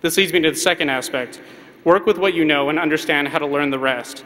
This leads me to the second aspect. Work with what you know and understand how to learn the rest.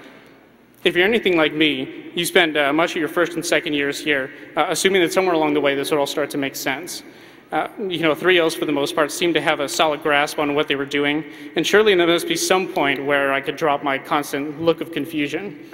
If you're anything like me, you spend uh, much of your first and second years here uh, assuming that somewhere along the way this would all start to make sense. Uh, you know, 3Ls for the most part seemed to have a solid grasp on what they were doing, and surely there must be some point where I could drop my constant look of confusion.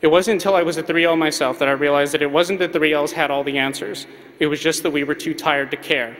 It wasn't until I was a 3L myself that I realized that it wasn't that the 3Ls had all the answers, it was just that we were too tired to care.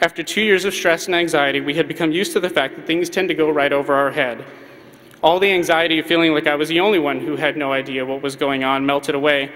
After two years of stress and anxiety, we had become used to the fact that things tend to go right over our head. All the anxiety of feeling like I was the only one who had no idea what was going on melted away,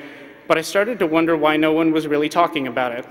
but I started to wonder why no one was really talking about it.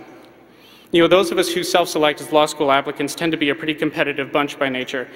You know, those of us who self-select as law school applicants tend to be a pretty competitive bunch by nature,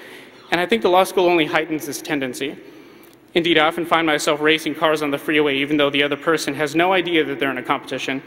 and I think the law school only heightens this tendency. Indeed, I often find myself racing cars on the freeway even though the other person has no idea that they're in a competition.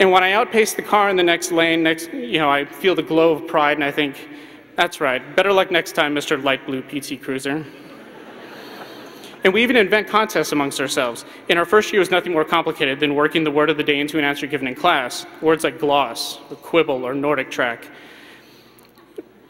And when I outpace the car in the next lane, next, you know, I feel the glow of pride and I think, that's right, better luck next time, Mr. Light Blue PT Cruiser. And we even invent contests amongst ourselves. In our first year, it was nothing more complicated than working the word of the day into an answer given in class. Words like gloss, or quibble, or Nordic track.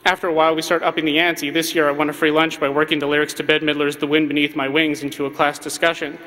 After a while, we start upping the ante. This year, I won a free lunch by working the lyrics to Bette Midler's The Wind Beneath My Wings into a class discussion.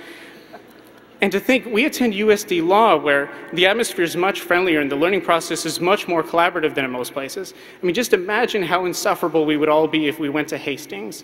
And to think we attend USD Law where the atmosphere is much friendlier and the learning process is much more collaborative than in most places. I mean, just imagine how insufferable we would all be if we went to Hastings.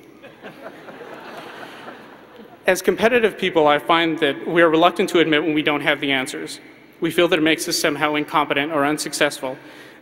As competitive people, I find that we are reluctant to admit when we don't have the answers. We feel that it makes us somehow incompetent or unsuccessful.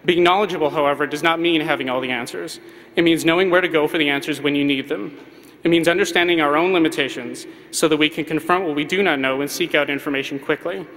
Being knowledgeable, however, does not mean having all the answers. It means knowing where to go for the answers when you need them. It means understanding our own limitations so that we can confront what we do not know and seek out information quickly.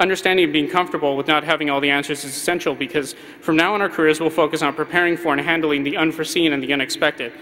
Understanding and being comfortable with not having all the answers is essential because from now on our careers we'll focus on preparing for and handling the unforeseen and the unexpected.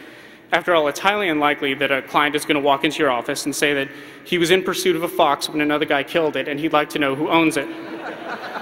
After all, it's highly unlikely that a client is going to walk into your office and say that he was in pursuit of a fox when another guy killed it and he'd like to know who owns it.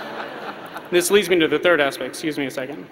this leads me to the third aspect. Excuse me a second.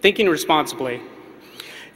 Thinking responsibly.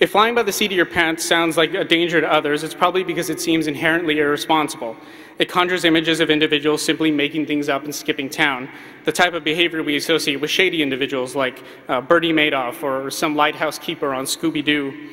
If flying by the seat of your pants sounds like a danger to others, it's probably because it seems inherently irresponsible. It conjures images of individuals simply making things up and skipping town, the type of behavior we associate with shady individuals like uh, Bernie Madoff or some lighthouse keeper on Scooby-Doo.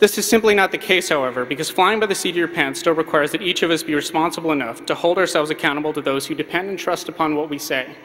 This is simply not the case, however, because flying by the seat of your pants still requires that each of us be responsible enough to hold ourselves accountable to those who depend and trust upon what we say.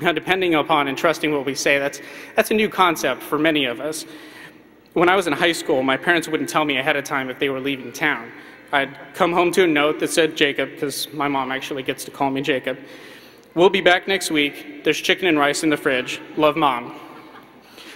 Now, depending upon and trusting what we say, that's, that's a new concept for many of us. When I was in high school, my parents wouldn't tell me ahead of time if they were leaving town. I'd come home to a note that said Jacob, because my mom actually gets to call me Jacob. We'll be back next week. There's chicken and rice in the fridge. Love, Mom.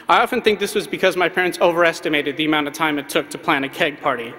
I often think this was because my parents overestimated the amount of time it took to plan a keg party.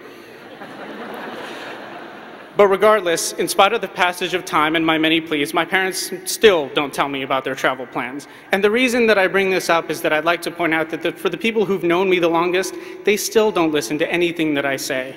But regardless, in spite of the passage of time and my many pleas, my parents still don't tell me about their travel plans. And the reason that I bring this up is that I'd like to point out that the, for the people who've known me the longest, they still don't listen to anything that I say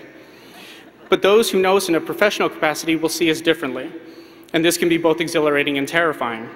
but those who know us in a professional capacity will see us differently. And this can be both exhilarating and terrifying.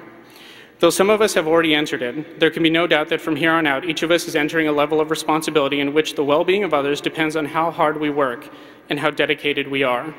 Though some of us have already entered it, there can be no doubt that from here on out, each of us is entering a level of responsibility in which the well-being of others depends on how hard we work and how dedicated we are.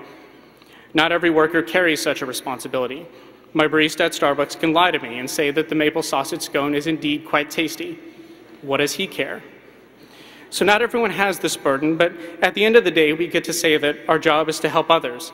Not every worker carries such a responsibility. My barista at Starbucks can lie to me and say that the maple sausage scone is indeed quite tasty. What does he care? So not everyone has this burden, but at the end of the day, we get to say that our job is to help others,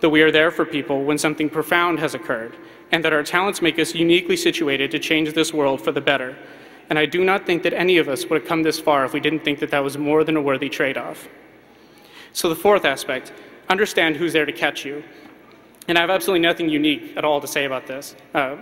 that we are there for people when something profound has occurred, and that our talents make us uniquely situated to change this world for the better. And I do not think that any of us would have come this far if we didn't think that that was more than a worthy trade-off. So the fourth aspect, understand who's there to catch you. And I have absolutely nothing unique at all to say about this. Uh,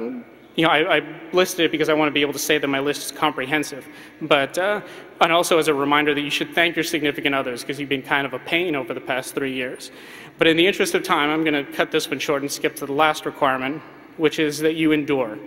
you know, I, I, listed it because I want to be able to say that my list is comprehensive. But, uh, and also as a reminder that you should thank your significant others because you've been kind of a pain over the past three years. But in the interest of time, I'm going to cut this one short and skip to the last requirement, which is that you endure.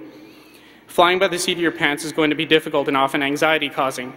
Flying by the seat of your pants is going to be difficult and often anxiety causing.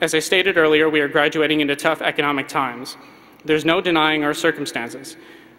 As I stated earlier, we are graduating into tough economic times. There's no denying our circumstances.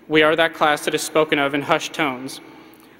We are that class that is spoken of in hushed tones.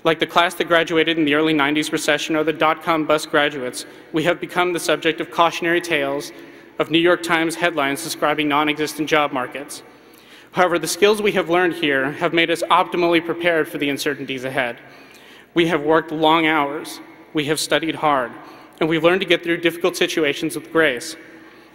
Like the class that graduated in the early 90s recession or the dot-com bust graduates, we have become the subject of cautionary tales of New York Times headlines describing non-existent job markets. However, the skills we have learned here have made us optimally prepared for the uncertainties ahead. We have worked long hours. We have studied hard, and we've learned to get through difficult situations with grace.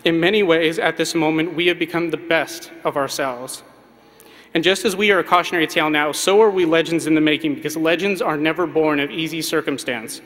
In many ways, at this moment, we have become the best of ourselves. And just as we are a cautionary tale now, so are we legends in the making, because legends are never born of easy circumstance.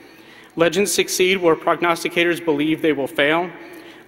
Legends succeed where prognosticators believe they will fail.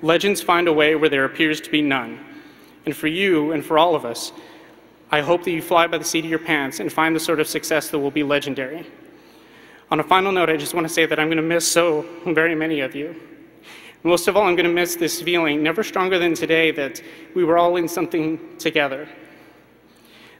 Legends find a way where there appears to be none. And for you and for all of us, I hope that you fly by the seat of your pants and find the sort of success that will be legendary. On a final note, I just want to say that I'm going to miss so very many of you. Most of all, I'm going to miss this feeling, never stronger than today, that we were all in something together.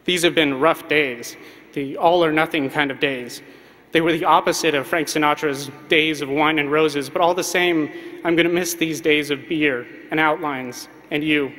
These have been rough days, the all or nothing kind of days. They were the opposite of Frank Sinatra's days of wine and roses, but all the same, I'm going to miss these days of beer and outlines and you.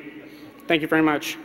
Thank you very much.